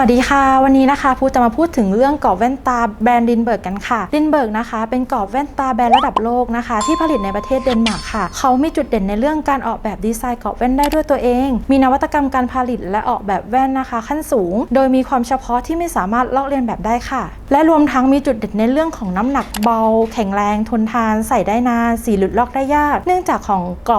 วัสดีค่ะ วันนี้นะคะพูจะมาพูดถึงเรื่องกรอบแว่นตาแบรนด์ลินเบิร์กกันค่ะลินเบิร์กนะคะ เป็นกรอบแว่นตาแบรนด์ระดับโลกนะคะ ที่ผลิตในประเทศเดนมาร์กค่ะ เขามีจุดเด่นในเรื่องการออกแบบดีไซน์กรอบแว่นได้ด้วยตัวเอง มีนวัตกรรมการผลิตและออกแบบแว่นนะคะ ขั้นสูง โดยมีความเฉพาะที่ไม่สามารถลอกเลียนแบบได้ค่ะ และรวมทั้งมีจุดเด่นในเรื่องของน้ำหนักเบา แข็งแรงทนทาน ใส่ได้นานสีหลุดลอกได้ยาก เนื่องจากของกรอ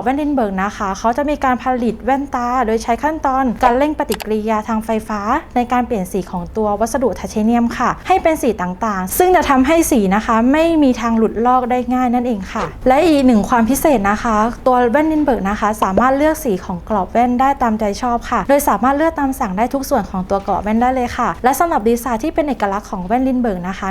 บแว่นลินเบิร์กนะคะ เขาจะมีการผลิตแว่นตา โดยใช้ขั้นตอนการเร่งปฏิกิริยาทางไฟฟ้า ในการเปลี่ยนสีของตัววัสดุไทเทเนียมค่ะ ให้เป็นสีต่างๆ ซึ่งจะทำให้สีนะคะไม่มีทางหลุดลอกได้ง่ายนั่นเองค่ะ และอีกหนึ่งความพิเศษนะคะ ตัวแว่นลินเบิร์กนะคะ สามารถเลือกสีของกรอบแว่นได้ตามใจชอบค่ะ โดยสามารถเลือกตามสั่งได้ทุกส่วนของตัวกรอบแว่นได้เลยค่ะ และสำหรับดีไซน์ที่เป็นเอกลักษณ์ของแว่นลินเบิร์กนะคะ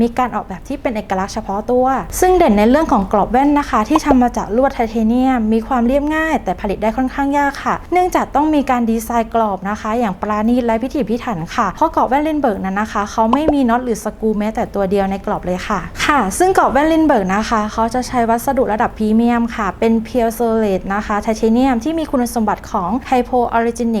มีการออกแบบที่เป็นเอกลักษณ์เฉพาะตัว ซึ่งเด่นในเรื่องของกรอบแว่นนะคะ ที่ทำมาจากลวดไทเทเนียม มีความเรียบง่าย แต่ผลิตได้ค่อนข้างยากค่ะ เนื่องจากต้องมีการดีไซน์กรอบนะคะ อย่างปราณีตและพิถีพิถันค่ะเพราะกรอบแว่นลินเบิร์กนั้นนะคะเขาไม่มีน็อตหรือสกรูแม้แต่ตัวเดียวในกรอบเลยค่ะ ค่ะ ซึ่งกรอบแว่นลินเบิร์กนะคะเขาจะใช้วัสดุระดับพรีเมียมค่ะ เป็นเพียวโซเลตนะคะไทเทเนียมที่มีคุณสมบัติของไฮโพออริจินิ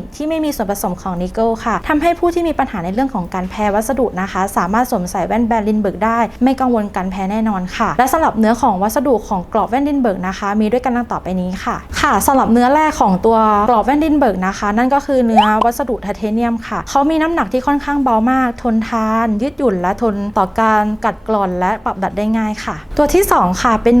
กที่ไม่มีส่วนผสมของนิกเกิลค่ะทำให้ผู้ที่มีปัญหาในเรื่องของการแพ้วัสดุนะคะ สามารถสวมใส่แว่นแบรนด์ลินเบิร์กได้ ไม่กังวลการแพ้แน่นอนค่ะ และสำหรับเนื้อของวัสดุของกรอบแว่นลินเบิร์กนะคะ มีด้วยกันดังต่อไปนี้ค่ะ ค่ะสำหรับเนื้อแรกของตัวกรอบแว่นลินเบิร์กนะคะ นั่นก็คือเนื้อวัสดุไทเทเนียมค่ะเขามีน้ำหนักที่ค่อนข้างเบามาก ทนทาน ยืดหยุ่นและทนต่อการกัดกร่อนและปรับดัดได้ง่ายค่ะ ตัวที่ 2 ค่ะ เป็นเ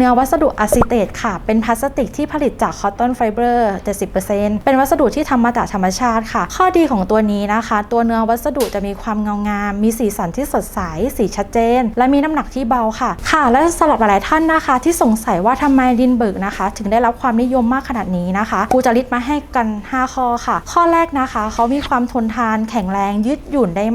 นื้อวัสดุอะซิเตตค่ะ เป็นพลาสติกที่ผลิตจากคอตตอนไฟเบอร์70%เป็นวัสดุที่ทำมาจากธรรมชาติค่ะ ข้อดีของตัวนี้นะคะ ตัวเนื้อวัสดุจะมีความเงางาม มีสีสันที่สดใส สีชัดเจน และมีน้ำหนักที่เบาค่ะ ค่ะ และสำหรับหลายท่านนะคะ ที่สงสัยว่าทำไมลินเบิร์กนะคะ ถึงได้รับความนิยมมากขนาดนี้นะคะครูจะลิสต์มาให้กัน 5 ข้อค่ะ ข้อแรกนะคะ เขามีความทนทานแข็งแรงยืดหยุ่นได้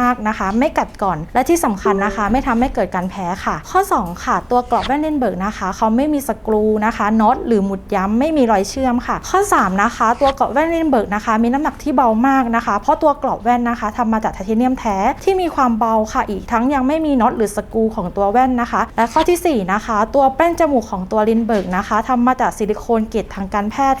มากนะคะ ไม่กัดก่อนและที่สำคัญนะคะ ไม่ทำให้เกิดการแพ้ค่ะ ข้อ 2 ค่ะ ตัวกรอบแว่นลินเบิร์กนะคะ เขาไม่มีสกรูนะคะน็อตหรือหมุดย้ำไม่มีรอยเชื่อมค่ะ ข้อ 3 นะคะ ตัวกรอบแว่นลินเบิร์กนะคะ มีน้ำหนักที่เบามากนะคะ เพราะตัวกรอบแว่นนะคะทำมาจากไทเทเนียมแท้ที่มีความเบาค่ะอีกทั้งยังไม่มีน็อตหรือสกรูของตัวแว่นนะคะ และข้อทีสี่4 นะคะ ตัวแป้นจมูกของตัวลินเบิร์กนะคะทำมาจากซิลิโคนเกรดทางการแพทย์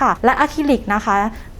ค่ะ และอะคริลิกนะคะ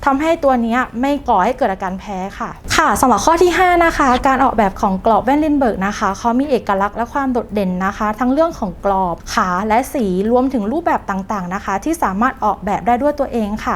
ทำให้ตัวนี้ไม่ก่อให้เกิดอาการแพ้ค่ะ ค่ะสำหรับข้อที่ 5 นะคะ การออกแบบของกรอบแว่นลินเบิร์กนะคะเขามีเอกลักษณ์และความโดดเด่นนะคะ ทั้งเรื่องของกรอบขาและสีรวมถึงรูปแบบต่างๆนะคะ ที่สามารถออกแบบได้ด้วยตัวเองค่ะ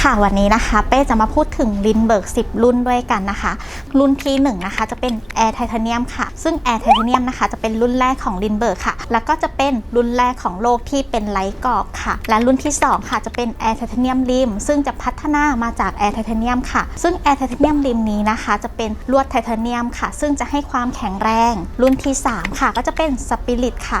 ค่ะวันนี้นะคะเป้จะมาพูดถึงลินเบิร์ก10 รุ่นด้วยกันนะคะ รุ่นที่1นงนะคะจะเป็น Air Titanium ค่ะ ซึ่ง Air Titanium นะคะจะเป็นรุ่นแรกของลินเบิร์กค่ะ แล้วก็จะเป็นรุ่นแรกของโลกที่เป็นไร้กรอบค่ะ และรุ่นที่ 2 ค่ะจะเป็น Air Titanium Rim ซึ่งจะพัฒนามาจาก Air Titanium ค่ะ ซึ่ง Air Titanium Rim นี้นะคะจะเป็นลวดไทเทเนียมค่ะ ซึ่งจะให้ความแข็งแรง รุ่นที่ 3 ค่ะก็จะเป็น Spirit ค่ะ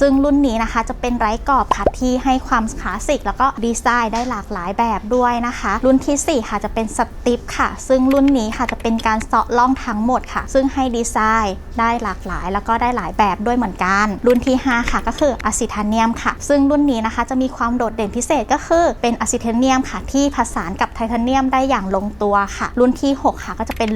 ซึ่งรุ่นนี้นะคะจะเป็นไร้กรอบค่ะที่ให้ความคลาสสิก แล้วก็ดีไซน์ได้หลากหลายแบบด้วยนะคะรุ่นทีสี่ 4 ค่ะจะเป็นสติปค่ะ ซึ่งรุ่นนี้ค่ะจะเป็นการเสาะล่องทั้งหมดค่ะ ซึ่งให้ดีไซน์ได้หลากหลาย แล้วก็ได้หลายแบบด้วยเหมือนกัน รุ่นที่ 5 ค่ะ ก็คืออะซิทเนียมค่ะ ซึ่งรุ่นนี้นะคะจะมีความโดดเด่นพิเศษก็คือเป็นอะซิทเนียมค่ะ ที่ผสานกับไทเทเนียมได้อย่างลงตัวค่ะ รุ่นที่ 6 ค่ะ ก็จะเป็น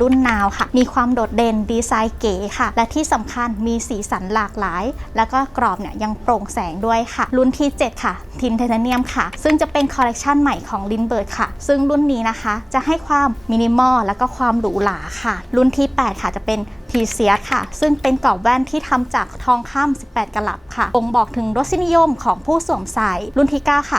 รุ่นนาวค่ะ มีความโดดเด่นดีไซน์เก๋ค่ะ และที่สำคัญมีสีสันหลากหลาย แล้วก็กรอบเนี่ยยังโปร่งแสงด้วยค่ะ รุ่นที่ 7 ค่ะ ทินไทเทเนียมค่ะ ซึ่งจะเป็นคอลเลกชันใหม่ของลินเบิร์ดค่ะซึ่งรุ่นนี้นะคะจะให้ความมินิมอลและก็ความหรูหราค่ะ รุ่นที่ 8 ค่ะจะเป็นพีเซียค่ะ ซึ่งเป็นกรอบแว่นที่ทำจากทองคำ18 กะลัตค่ะองบอกถึงรสนิยมของผู้สวมใส่รุ่นที่ 9 ค่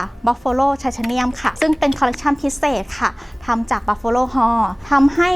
ะ Buffalo Titanium ค่ะ ซึ่งเป็นคอลเลคชันพิเศษค่ะทำจาก Buffalo Hall ทำให้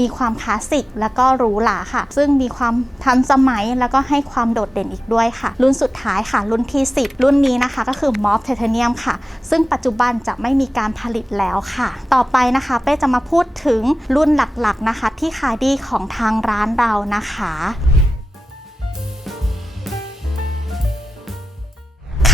มีความคลาสสิกแล้วก็หรูหราค่ะ ซึ่งมีความทันสมัยแล้วก็ให้ความโดดเด่นอีกด้วยค่ะ รุ่นสุดท้ายค่ะ รุ่นที่ 10 รุ่นนี้นะคะ ก็คือมอฟเทเทเนียมค่ะ ซึ่งปัจจุบันจะไม่มีการผลิตแล้วค่ะ ต่อไปนะคะเป้จะมาพูดถึงรุ่นหลักๆนะคะ ที่ขายดีของทางร้านเรานะคะ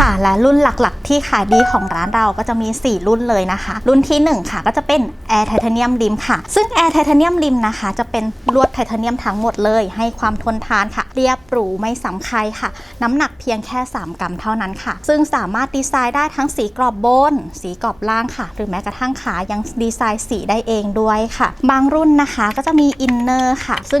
ค่ะ และรุ่นหลักๆ ที่ขายดีของร้านเราก็จะมี 4 รุ่นเลยนะคะ รุ่นที่ 1 ค่ะ ก็จะเป็น Air Titanium Rim ค่ะ ซึ่ง Air Titanium Rim นะคะ จะเป็นลวดไทเทเนียมทั้งหมดเลย ให้ความทนทานค่ะ เรียบหรูไม่สำใครค่ะ น้ำหนักเพียงแค่ 3 กรัมเท่านั้นค่ะ ซึ่งสามารถดีไซน์ได้ทั้งสีกรอบบน สีกรอบล่างค่ะ หรือแม้กระทั่งขายังดีไซน์สีได้เองด้วยค่ะ บางรุ่นนะคะก็จะมีอินเนอร์ค่ะ ซึ่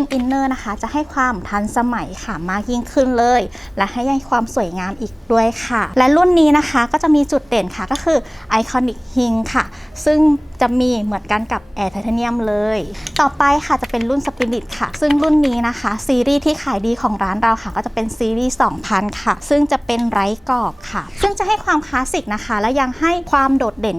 งอินเนอร์นะคะจะให้ความทันสมัยค่ะมากยิ่งขึ้นเลย และให้ความสวยงามอีกด้วยค่ะและรุ่นนี้นะคะก็จะมีจุดเด่นค่ะก็คือ Iconic Hing ค่ะ ซึ่ง จะมีเหมือนกันกับ Air Titanium เลย ต่อไปค่ะจะเป็นรุ่น Spirit ค่ะ ซึ่งรุ่นนี้นะคะ ซีรีส์ที่ขายดีของร้านเราค่ะ ก็จะเป็นซีรีส์ 2000 ค่ะ ซึ่งจะเป็นไร้กรอบค่ะ ซึ่งจะให้ความคลาสสิกนะคะ และยังให้ความโดดเด่น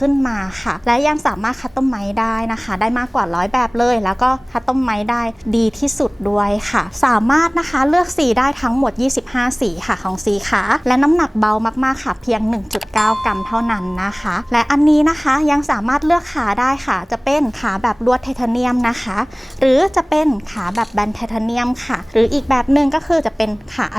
ขึ้นมาค่ะ และยังสามารถคัสตอมไมซ์ได้นะคะ ได้มากกว่าร้อยแบบเลย แล้วก็คัสตอมไมซ์ได้ดีที่สุดด้วยค่ะ สามารถนะคะเลือกสีได้ทั้งหมด 25 สีค่ะของสีขาและน้ำหนักเบามากๆค่ะ เพียง 1.9 กรัมเท่านั้นนะคะ และอันนี้นะคะยังสามารถเลือกขาได้ค่ะ จะเป็นขาแบบลวดไทเทเนียมนะคะ หรือจะเป็นขาแบบแบนไทเทเนียมค่ะ หรืออีกแบบหนึ่งก็คือจะเป็นขาอ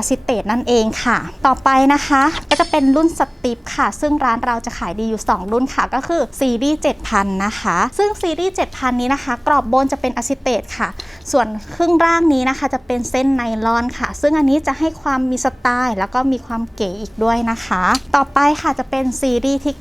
ะซิเตตนั่นเองค่ะ ต่อไปนะคะ ก็จะเป็นรุ่นสติปค่ะ ซึ่งร้านเราจะขายดีอยู่ 2 รุ่นค่ะ ก็คือซีรีส์7000 นะคะ ซึ่งซีรีส์7000 นี้นะคะ กรอบบนจะเป็นอะซิเตตค่ะ ส่วนครึ่งล่างนี้นะคะจะเป็นเส้นไนลอนค่ะ ซึ่งอันนี้จะให้ความมีสไตล์ แล้วก็มีความเก๋อีกด้วยนะคะ ต่อไปค่ะจะเป็นซีรีส์ที่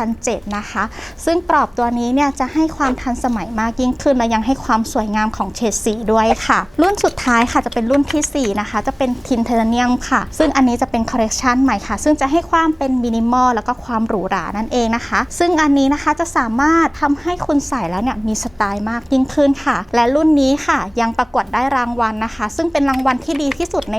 9007นะคะ ซึ่งกรอบตัวนี้ี้เนี่ยจะให้ความทันสมัยมากยิ่งขึ้น และยังให้ความสวยงามของเฉดสีด้วยค่ะ รุ่นสุดท้ายค่ะจะเป็นรุ่นทีสี่ 4 นะคะ จะเป็นทินเทเนียมค่ะ ซึ่งอันนี้จะเป็นคอลเลกชันใหม่ค่ะ ซึ่งจะให้ความเป็นมินิมอลแล้วก็ความหรูหรานั่นเองนะคะ ซึ่งอันนี้นะคะจะสามารถทำให้คุณใส่แล้วเนี่ยมีสไตล์มากยิ่งขึ้นค่ะ และรุ่นนี้ค่ะ ยังประกวดได้รางวัลนะคะ ซึ่งเป็นรางวัลที่ดีที่สุดใน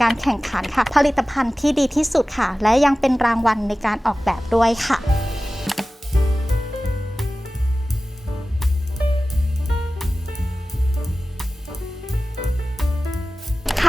การแข่งขันค่ะ ผลิตภัณฑ์ที่ดีที่สุดค่ะ และยังเป็นรางวัลในการออกแบบด้วยค่ะ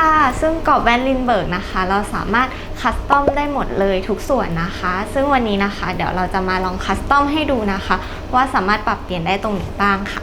ค่ะ ซึ่งกรอบแวนลินเบิร์กนะคะ เราสามารถคัสตอมได้หมดเลยทุกส่วนนะคะ ซึ่งวันนี้นะคะ เดี๋ยวเราจะมาลองคัสตอมให้ดูนะคะ ว่าสามารถปรับเปลี่ยนได้ตรงไหนบ้างค่ะ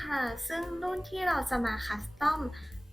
ค่ะ ซึ่งรุ่นที่เราจะมาคัสตอม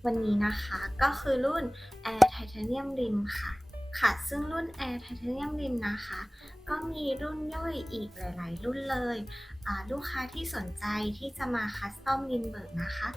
วันนี้นะคะ ก็คือรุ่น Air Titanium Rim ค่ะค่ะ ซึ่งรุ่น Air Titanium Rim นะคะ ก็มีรุ่นย่อยอีกหลาย ๆ รุ่นเลย ลูกค้าที่สนใจที่จะมาคัสตอมลินเบิร์กนะคะ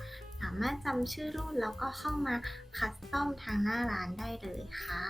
สามารถจำชื่อรุ่นแล้วก็เข้ามาคัสตอมทางหน้าร้านได้เลยค่ะ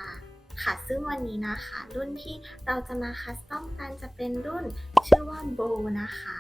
ค่ะซึ่งวันนี้นะคะ รุ่นที่เราจะมาคัสตอมกันจะเป็นรุ่นชื่อว่า b o นะคะ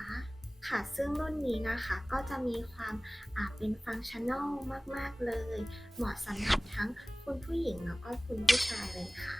ค่ะซึ่งรุ่นนี้นะคะก็จะมีความาเป็นฟังชั่นแนลมาก ๆ เลย เหมาะสำหรับทั้งคุณผู้หญิงแล้วก็คุณผู้ชายเลยค่ะ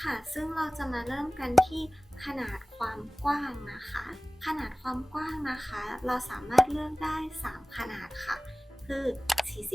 ค่ะซึ่งเราจะมาเริ่มกันที่ขนาดความกว้างนะคะ ขนาดความกว้างนะคะ เราสามารถเลือกได้ 3 ขนาดค่ะ คือ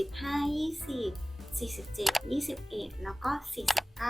45 20 47 21 แล้วก็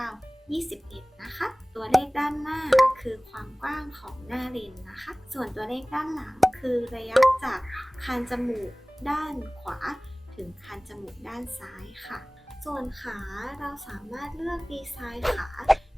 49 21 นะคะ ตัวเลขด้านหน้าคือความกว้างของหน้าเลนนะคะ ส่วนตัวเลขด้านหลังคือระยะจากคานจมูกด้านขวา ถึงคานจมูกด้านซ้ายค่ะ ส่วนขาเราสามารถเลือกดีไซน์ขา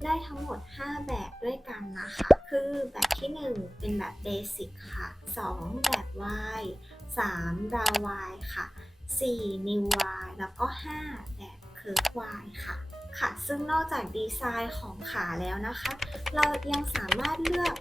ได้ทั้งหมด 5 แบบด้วยกันนะคะ คือแบบที่ 1 เป็นแบบเบสิกค่ะ 2 แบบ Y 3ราว Y ค่ะ 4 นิว Y แล้วก็ 5 แบบเคิร์ฟ Y ค่ะ ค่ะ ซึ่งนอกจากดีไซน์ของขาแล้วนะคะ เรายังสามารถเลือก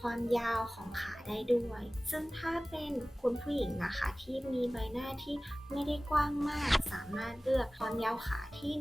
ความยาวของขาได้ด้วย ซึ่งถ้าเป็นคุณผู้หญิงนะคะที่มีใบหน้าที่ไม่ได้กว้างมาก สามารถเลือกความยาวขาที่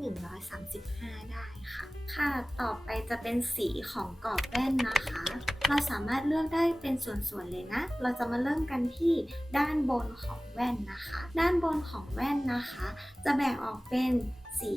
135 ได้ค่ะ ค่ะต่อไปจะเป็นสีของกรอบแว่นนะคะ เราสามารถเลือกได้เป็นส่วนๆเลยนะ เราจะมาเริ่มกันที่ด้านบนของแว่นนะคะ ด้านบนของแว่นนะคะ จะแบ่งออกเป็นสี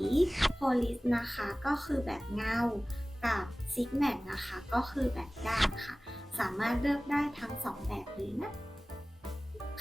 โพลิสนะคะ ก็คือแบบเงา กับซิกแมทนะคะ ก็คือแบบด้านค่ะ สามารถเลือกได้ทั้งสองแบบเลยนะ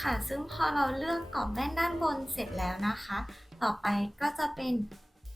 ค่ะ ซึ่งพอเราเลือกกรอบแว่นด้านบนเสร็จแล้วนะคะ ต่อไปก็จะเป็น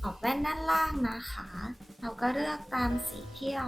กรอบแว่นด้านล่างนะคะ เราก็เลือกตามสีที่เรา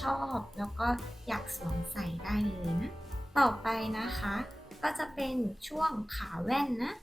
ชอบแล้วก็อยากสวมใส่ได้เลยนะ ต่อไปนะคะ ก็จะเป็นช่วงขาแว่นนะ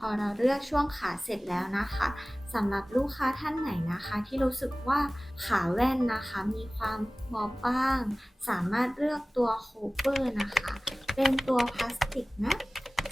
พอเราเลือกช่วงขาเสร็จแล้วนะคะสำหรับลูกค้าท่านไหนนะคะ ที่รู้สึกว่าขาแว่นนะคะ มีความบอบบาง สามารถเลือกตัวโคเวอร์นะคะ เป็นตัวพลาสติกนะ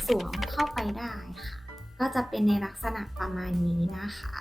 สวมเข้าไปได้ค่ะ ก็จะเป็นในลักษณะประมาณนี้นะคะ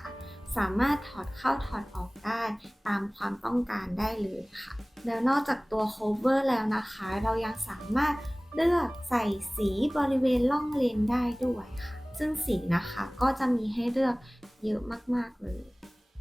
สามารถถอดเข้าถอดออกได้ตามความต้องการได้เลยค่ะ แล้วนอกจากตัวโคเวอร์แล้วนะคะ เรายังสามารถเลือกใส่สีบริเวณล่องเลนได้ด้วยค่ะ ซึ่งสีนะคะก็จะมีให้เลือกเยอะมากๆเลย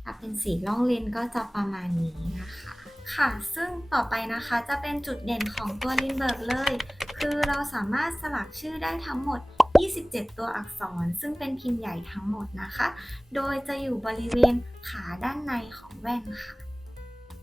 ถ้าเป็นสีล่องเลนก็จะประมาณนี้นะคะ ค่ะ ซึ่งต่อไปนะคะจะเป็นจุดเด่นของตัวลินเบิร์กเลย คือเราสามารถสลักชื่อได้ทั้งหมด 27 ตัวอักษร ซึ่งเป็นพิมพ์ใหญ่ทั้งหมดนะคะ โดยจะอยู่บริเวณขาด้านในของแว่นค่ะ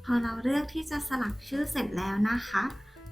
พอเราเลือกที่จะสลักชื่อเสร็จแล้วนะคะ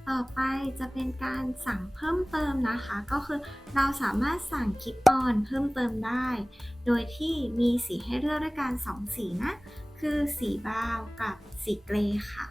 ต่อไปจะเป็นการสั่งเพิ่มเติมนะคะ ก็คือเราสามารถสั่งคลิปออนเพิ่มเติมได้ โดยที่มีสีให้เลือกด้วยกัน2สีนะ คือสีบาวกับสีเกรย์ค่ะ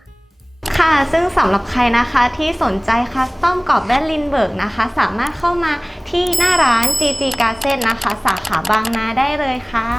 ค่ะซึ่งสำหรับใครนะคะที่สนใจคัสตอมกรอบแว่นลินเบิร์กนะคะ สามารถเข้ามาที่หน้าร้าน GG g a r d e n นะคะ สาขาบางนาได้เลยค่ะ